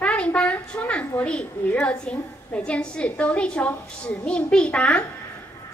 八零八充满活力与热情，每件事都力求使命必达。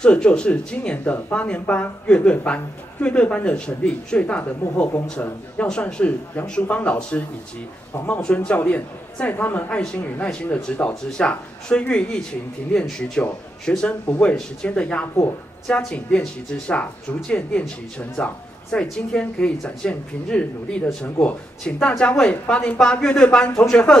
这就是今年的八年八乐队班。乐队班的成立最大的幕后工程，要算是杨淑芳老师以及黄茂春教练，在他们爱心与耐心的指导之下，虽遇疫情停练许久，学生不畏时间的压迫，加紧练习之下，逐渐练习成长，在今天可以展现平日努力的成果，请大家为八零八乐队班同学喝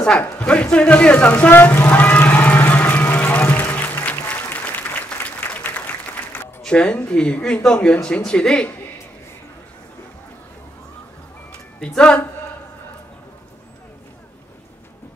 彩，给予最热烈的掌声。全体运动员请起立。立正。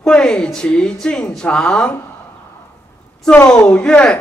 会旗进场。奏乐。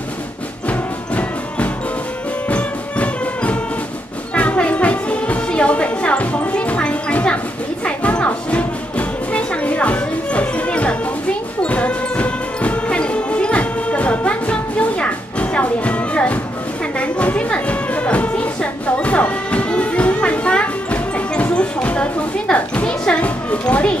力，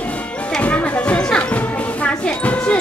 在他们的身上可以发现智、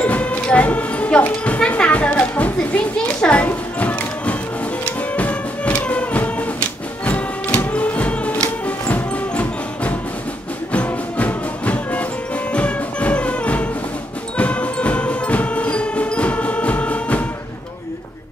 仁、勇三达德的童子军精神。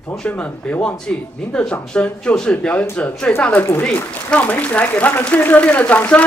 同学们，别忘记，您的掌声就是表演者最大的鼓励。让我们一起来给他们最热烈的掌声。